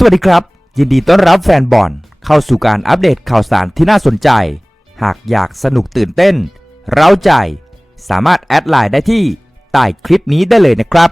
สวัสดีครับ ยินดีต้อนรับแฟนบอลเข้าสู่การอัปเดตข่าวสารที่น่าสนใจ หากอยากสนุกตื่นเต้น เร้าใจ สามารถแอดไลน์ได้ที่ใต้คลิปนี้ได้เลยนะครับ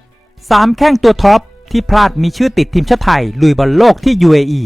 3 แข้งตัวท็อปที่พลาดมีชื่อติดทีมชาติไทย ลุยบอลโลกที่ UAE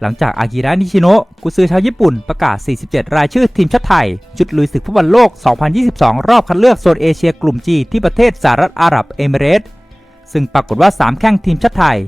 หลังจากอากิระนิชิโนะกุซือชาวญี่ปุ่นประกาศ 47 รายชื่อทีมชาติไทยชุดลุยศึกฟุตบอลโลก 2022 รอบคัดเลือกโซนเอเชียกลุ่มจีที่ประเทศสหรัฐอาหรับเอมิเรตส์ ซึ่งปรากฏว่า 3 แข้งทีมชาติไทย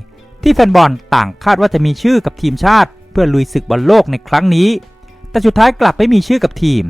ที่แฟนบอลต่างคาดว่าจะมีชื่อกับทีมชาติ เพื่อลุยศึกบอลโลกในครั้งนี้ แต่สุดท้ายกลับไม่มีชื่อกับทีม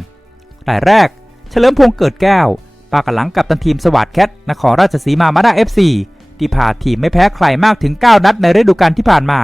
รายแรก เฉลิมพงษ์เกิดแก้วปากหลังกับตันทีมสวัสดแคทนครราชสีมามาด้าเอฟซีที่พาทีมไม่แพ้ใครมากถึง 9 นัดในฤดูกาลที่ผ่านมา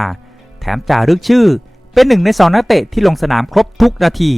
แถมจารึกชื่อ เป็นหนึ่งในสองนักเตะที่ลงสนามครบทุกนาที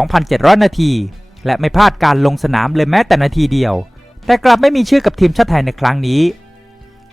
2,700 นาที และไม่พลาดการลงสนามเลยแม้แต่นาทีเดียว แต่กลับไม่มีชื่อกับทีมชาติไทยในครั้งนี้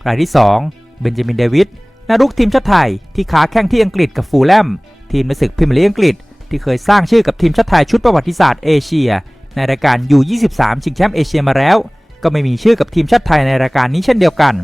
รายที่ 2 เบนจามินเดวิดนารุกทีมชาติไทยที่ค้าแข้งที่อังกฤษกับฟูลแลม ทีมในศึกพรีเมียร์ลีกอังกฤษ ที่เคยสร้างชื่อกับทีมชาติไทยชุดประวัติศาสตร์เอเชีย ในรายการ U23 ชิงแชมป์เอเชียมาแล้ว ก็ไม่มีชื่อกับทีมชาติไทยในรายการนี้เช่นเดียวกัน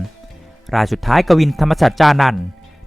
รายสุดท้ายกวินธรรมชัดจานันท์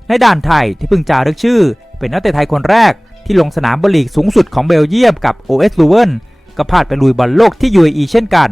ในด่านไทยที่เพิ่งจารึกชื่อ เป็นนักเตะไทยคนแรก ที่ลงสนามบอลลีกสูงสุดของเบลเยียมกับ OS l u w e n ก็พลาดไปลุยบอลโลกที่ UAE เช่นกัน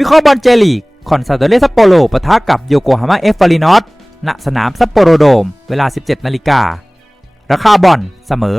วิเคราะห์บอลเจลีกคอนซาโดเรซัปโปโรปะทะกับโยโกฮาม่าเอฟฟารินอสณสนามซัปโปโรโดม เวลา 17 นาฬิการาคาบอลเสมอ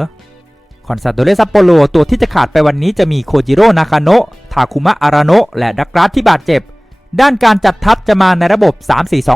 คอนซาโดเรซัปโปโรตัวที่จะขาดไปวันนี้จะมีโคจิโร่นาคาโนะทาคุมะอาราโนะและดักรัสที่บาดเจ็บ ด้านการจัดทัพจะมาในระบบ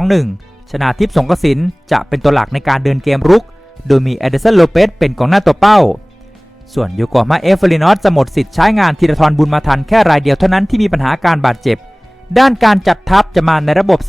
3-4-2-1 ชนาทิพย์สงกระสินจะเป็นตัวหลักในการเดินเกมรุก โดยมีเอเดสันโลเปสเป็นกองหน้าตัวเป้า ส่วนโยโกฮาม่าเอฟเฟอรินอสจะหมดสิทธิ์ใช้งานธีรทรบุญมาทันแค่รายเดียวเท่านั้นที่มีปัญหาการบาดเจ็บ ด้านการจัดทัพจะมาในระบบ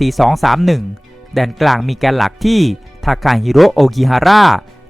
4-2-3-1 แดนกลางมีแกนหลักที่ทาคาฮิโรโอกิฮาร่า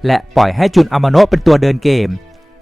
และปล่อยให้จุนอามาโนะเป็นตัวเดินเกม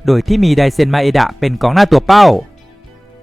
โดยที่มีไดเซนมาเอดะเป็นกองหน้าตัวเป้า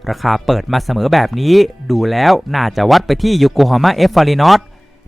ราคาเปิดมาเสมอแบบนี้ ดูแล้วน่าจะวัดไปที่โยโกฮาม่าเอฟฟารินอส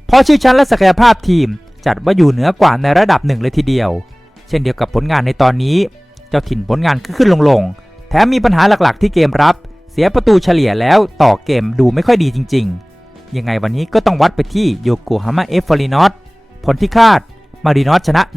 เพราะชื่อชั้นและศักยภาพทีม จัดว่าอยู่เหนือกว่าในระดับหนึ่งเลยทีเดียว เช่นเดียวกับผลงานในตอนนี้ เจ้าถิ่นผลงานขึ้นลงลงแถมมีปัญหาหลักๆ ที่เกมรับ เสียประตูเฉลี่ยแล้วต่อเกมดูไม่ค่อยดีจริง ๆ ยังไงวันนี้ก็ต้องวัดไปที่โยโกฮาม่าเอฟฟารินอสผลที่คาดมารีนอสชนะ 1-0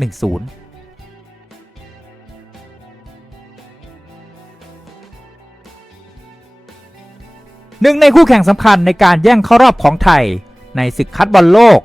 หนึ่งในคู่แข่งสำคัญในการแย่งเข้ารอบของไทย ในศึกคัดบอลโลก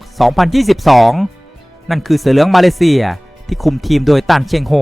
2022 นั่นคือเสือเหลืองมาเลเซียที่คุมทีมโดยตันเชงโฮ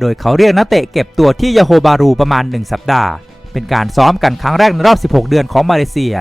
โดยเขาเรียกนักเตะเก็บตัวที่ยาโฮบารูประมาณ 1 สัปดาห์ เป็นการซ้อมกันครั้งแรกในรอบ 16 เดือนของมาเลเซีย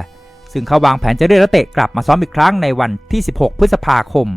ซึ่งเขาวางแผนจะเรียกนักเตะกลับมาซ้อมอีกครั้งในวันที่ 16 พฤษภาคม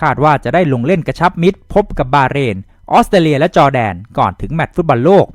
คาดว่าจะได้ลงเล่นกระชับมิตร พบกับบาเรน ออสเตรเลียและจอร์แดน ก่อนถึงแมตช์ฟุตบอลโลก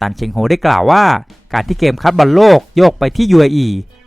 ตันเชงโฮได้กล่าวว่า การที่เกมคัดบอลโลกโยกไปที่ UAE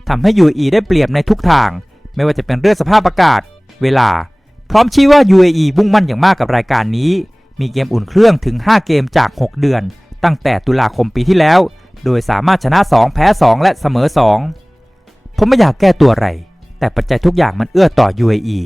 ทำให้ UAE ได้เปรียบในทุกทาง ไม่ว่าจะเป็นเรื่องสภาพอากาศ เวลา พร้อมชี้ว่า UAE มุ่งมั่นอย่างมากกับรายการนี้ มีเกมอุ่นเครื่องถึง 5 เกมจาก 6 เดือน ตั้งแต่ตุลาคมปีที่แล้ว โดยสามารถชนะ 2 แพ้ 2 และเสมอ 2 ผมไม่อยากแก้ตัวอะไร แต่ปัจจัยทุกอย่างมันเอื้อต่อ UAE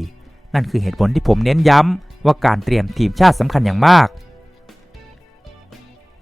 นั่นคือเหตุผลที่ผมเน้นย้ำว่าการเตรียมทีมชาติสำคัญอย่างมาก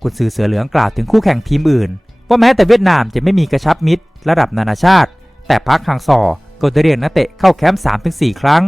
กุนซือเสือเหลืองกล่าวถึงคู่แข่งทีมอื่น ว่าแม้แต่เวียดนามจะไม่มีกระชับมิตร ระดับนานาชาติ แต่พักฮังซอก็ได้เรียกนักเตะเข้าแคมป์3-4 ครั้ง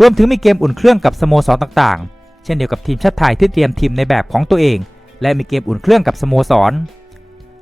รวมถึงมีเกมอุ่นเครื่องกับสโมสรต่างๆ เช่นเดียวกับทีมชาติไทยที่เตรียมทีมในแบบของตัวเอง และมีเกมอุ่นเครื่องกับสโมสร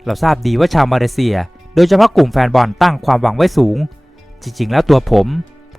เราทราบดีว่าชาวมาเลเซีย โดยเฉพาะกลุ่มแฟนบอลตั้งความหวังไว้สูง จริง ๆ แล้วตัวผม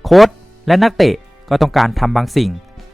โค้ชและนักเตะก็ต้องการทำบางสิ่ง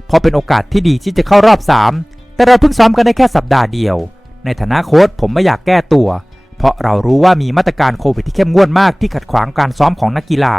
เพราะเป็นโอกาสที่ดีที่จะเข้ารอบ 3 แต่เราเพิ่งซ้อมกันได้แค่สัปดาห์เดียว ในฐานะโค้ชผมไม่อยากแก้ตัว เพราะเรารู้ว่ามีมาตรการโควิดที่เข้มงวดมากที่ขัดขวางการซ้อมของนักกีฬา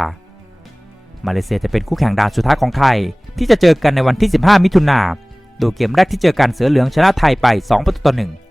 มาเลเซียจะเป็นคู่แข่งด่านสุดท้ายของไทย ที่จะเจอกันในวันที่ 15 มิถุนาโดยเกมแรกที่เจอกันเสือเหลืองชนะไทยไป 2 ประตูต่อ1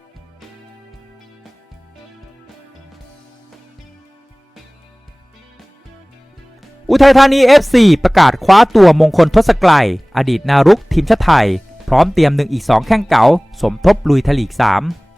อุทัยธานี FC ประกาศคว้าตัวมงคลทศกรัยอดีตนารุกทีมชาติไทย พร้อมเตรียมหนึ่งอีก 2 แข้งเก๋าสมทบลุยทลีก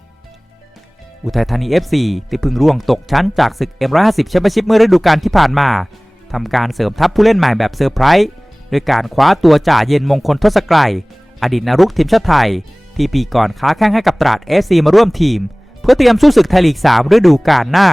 3 อุทัยธานี FC ที่เพิ่งร่วงตกชั้นจากศึก M150 แชมเปี้ยนชิพเมื่อฤดูกาลที่ผ่านมาทำการเสริมทัพผู้เล่นใหม่แบบเซอร์ไพรส์โดยการคว้าตัวจ่าเย็นมงคลทศกรัยอดีตนารุกทีมชาติไทย ที่ปีก่อนค้าแข้งให้กับตราด FC มาร่วมทีม เพื่อพื่อเตรียมสู้ศึกไทยลีก 3 ฤดูกาลหน้า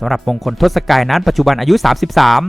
สำหรับมงคลทศกายนั้นปัจจุบันอายุ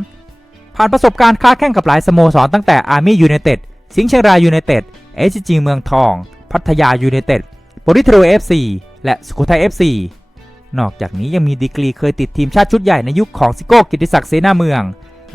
33 ผ่านประสบการณ์ค้าแข่งกับหลายสโมสรตั้งแต่อาร์มี่ยูไนเต็ดสิงห์เชียงรายยูไนเต็ดเอชจีเมืองทอง พัทยายูไนเต็ดโปริเทโรเอฟซีและสุโขทัยเอฟซีนอกจากนี้ยังมีดีกรีเคยติดทีมชาติชุดใหญ่ในยุคของซิโก้กิติศักดิ์เสนาเมือง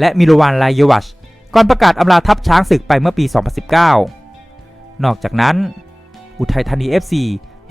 และมิโลวานไลเยวัชก่อนประกาศอำลาทัพช้างศึกไปเมื่อปี 2019 นอกจากนั้น อุทัยธานี FC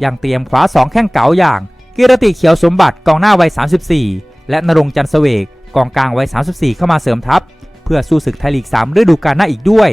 ยังเตรียมคว้า2 แข้งเก๋าอย่าง กิรติเขียวสมบัติกองหน้าวัย 34 และนรงจันเสวกกองกลางวัย 34 เข้ามาเสริมทัพ เพื่อสู้ศึกไทยลีก 3 ฤดูกาลหน้าอีกด้วย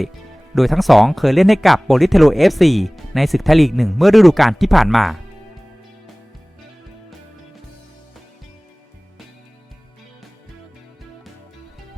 โดยทั้งสองเคยเล่นให้กับโปลิเทโล FC ในศึกไทยลีก 1 เมื่อฤดูกาลที่ผ่านมา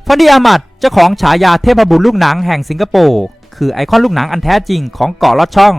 ฟันดีอามัดเจ้าของฉายาเทพบุตรลูกหนังแห่งสิงคโปร์คือไอคอนลูกหนังอันแท้จริงของเกาะลอดช่อง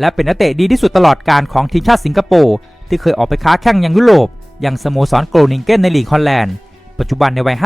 และเป็นนักเตะดีที่สุดตลอดการของทีมชาติสิงคโปร์ที่เคยออกไปค้าแข่งยังยุโรป ย่างสโมสรโกลนิงเกนในลีกฮอลแลนด์ ปัจจุบันในวัย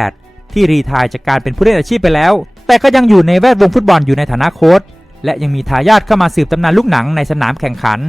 58 ที่รีทายจากการเป็นผู้เล่นอาชีพไปแล้ว แต่ก็ยังอยู่ในแวดวงฟุตบอลอยู่ในฐานะโค้ชและยังมีทายาทเข้ามาสืบตำนานลูกหนังในสนามแข่งขัน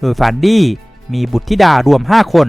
โดยฟานดี้มีบุตรธิดารวม 5 คน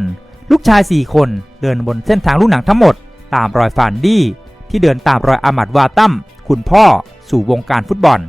ลูกชาย 4 คนเดินบนเส้นทางลูกหนังทั้งหมด ตามรอยฟานดี้ที่เดินตามรอยอามัดวาตัมคุณพ่อสู่วงการฟุตบอล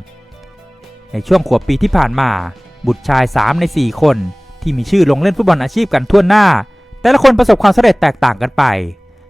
ในช่วงขวบปีที่ผ่านมา บุตรชาย 3 ใน 4 คน ที่มีชื่อลงเล่นฟุตบอลอาชีพกันทั่วหน้า แต่ละคนประสบความสำเร็จแตกต่างกันไป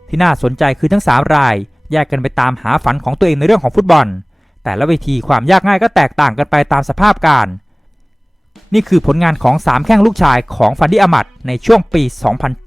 ที่น่าสนใจคือทั้ง 3 ราย แยกกันไปตามหาฝันของตัวเองในเรื่องของฟุตบอล แต่ละเวทีความยากง่ายก็แตกต่างกันไปตามสภาพการ นี่คือผลงานของ 3 แข้งลูกชายของฟันดี้อามัดในช่วงปี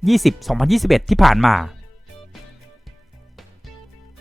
2020-2021 ที่ผ่านมา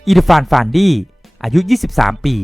อีดฟานฟานดี้อายุ 23 ปี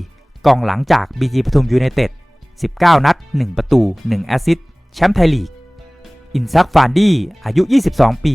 กองหลังจาก BG ปทุมยูไนเต็ด 19 นัด 1 ประตู 1 แอสซิสต์แชมป์ไทยลีก อินซักฟานดี้อายุ 22 ปี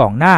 กองหน้า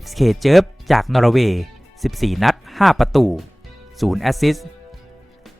FK เจิบจากนอร์เวย์ 14 นัด 5 ประตู 0 แอสซิสต์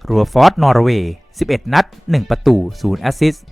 รัวฟอร์ดนอร์เวย์ 11 นัด 1 ประตู 0 แอสซิสต์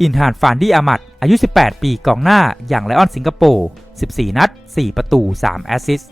อินฮานฟานดี้อามัดอายุ 18 ปี กองหน้าอย่างไลออนสิงคโปร์ 14 นัด 4 ประตู 3 แอสซิสต์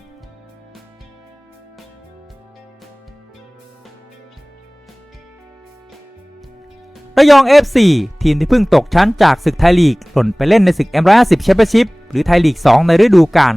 ระยอง FC ทีมที่เพิ่งตกชั้นจากศึกไทยลีกหล่นไปเล่นในศึก M150 แชมเปี้ยนชิพหรือไทยลีก 2 ในฤดูกาล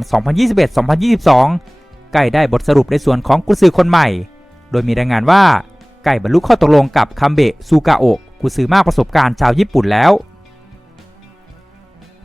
2021-2022 ใกล้ได้บทสรุปในส่วนของกุซือคนใหม่ โดยมีรายงานว่าใกล้บรรลุข้อตกลงกับคัมเบะซูกาโอะกุซือมากประสบการณ์ชาวญี่ปุ่นแล้ว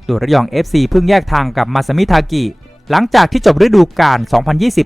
โดยระยอง FC เพิ่งแยกทางกับมาซามิทากิ หลังจากที่จบฤดูกาล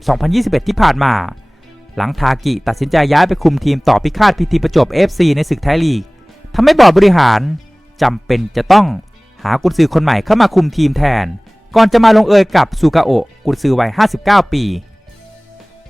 2020-2021 ที่ผ่านมา หลังทากิตัดสินใจย้ายไปคุมทีมต่อพิฆาตพิธีประจบ FC ในศึกไทยลีก ทำให้บอร์ดบริหารจำเป็นจะต้องหากุนซือคนใหม่เข้ามาคุมทีมแทน ก่อนจะมาลงเอยกับซูกาโอะกุนซือวัย 59 ปี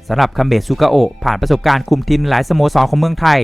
สำหรับคัมเบะซูกาโอะผ่านประสบการณ์คุมทีมหลายสโมสรของเมืองไทย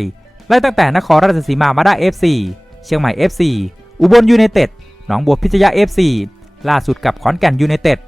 ไล่ตั้งแต่นครราชสีมามาด้า FC เชียงใหม่ FC อุบลยูไนเต็ดหนองบัวพิทยา FC ล่าสุดกับขอนแก่นยูไนเต็ด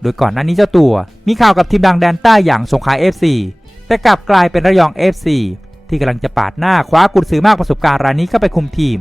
โดยก่อนหน้านี้เจ้าตัว มีข่าวกับทีมดังแดนใต้อย่างสงขลา FC แต่กลับกลายเป็นระยอง FC ที่กำลังจะปาดหน้าคว้ากุนซือมากประสบการณ์รายนี้เข้าไปคุมทีม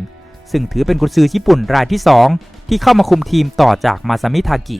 ซึ่งถือเป็นกุนซือญี่ปุ่นรายที่ 2 ที่เข้ามาคุมทีมต่อจากมาซามิทากิ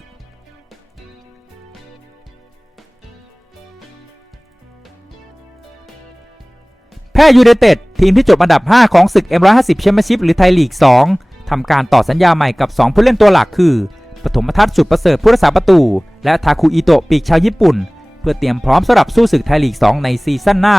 แพร่ยูไนเต็ดทีมที่จบอันดับ 5 ของศึก M150 แชมเปี้ยนชิพหรือไทยลีก 2 ทำการต่อสัญญาใหม่กับ 2 ผู้เล่นตัวหลักคือ ปฐมทัศน์สุดประเสริฐผู้รักษาประตู และทาคุอิโตะปีกชาวญี่ปุ่น เพื่อเตรียมพร้อมสำหรับสู้ศึกไทยลีก 2 ในซีซั่นหน้า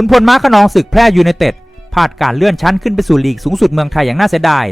ขุนพลม้าขนองศึกแพร่ยูไนเต็ดพลาดการเลื่อนชั้นขึ้นไปสู่ลีกสูงสุดเมืองไทยอย่างน่าเสียดาย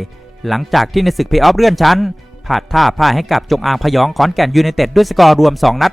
หลังจากที่ในศึกเพย์ออฟเลื่อนชั้นพลาดท่าพ่ายให้กับจงอางพยองขอนแก่นยูไนเต็ดด้วยสกอร์รวม 2 นัด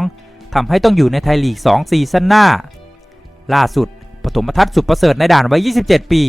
5-2ทำให้ต้องอยู่ในไทยลีก 2 ซีซั่นหน้า ล่าสุดปฐมทัศน์สุดประเสริฐในด่านวัย 27 ปี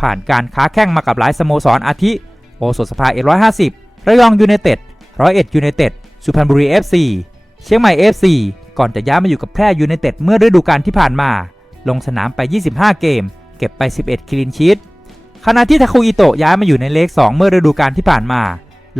ผ่านการค้าแข่งมากับหลายสโมสรอาทิ โอสถสภาเอ150 ระยองยูไนเต็ดร้อยเอ็ดยูไนเต็ด สุพรรณบุรี FC เชียงใหม่ FC ก่อนจะย้ายมาอยู่กับแพร่ยูไนเต็ดเมื่อฤดูกาลที่ผ่านมา ลงสนามไป 25 เกม เก็บไป 11 คลีนชีตขณะที่ทาคุอิโตะย้ายมาอยู่ในเลข 2 เมื่อฤดูกาลที่ผ่านมา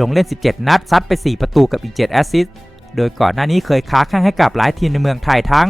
ลงเล่น 17 นัด ซัดไป 4 ประตูกับอีก 7 แอสซิสต์ โดยก่อนหน้านี้เคยค้าแข่งให้กับหลายทีมในเมืองไทยทั้ง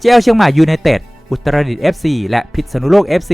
เจลเชียงใหม่ยูไนเต็ด อุตรดิตถ์ FC และพิษณุโลก FC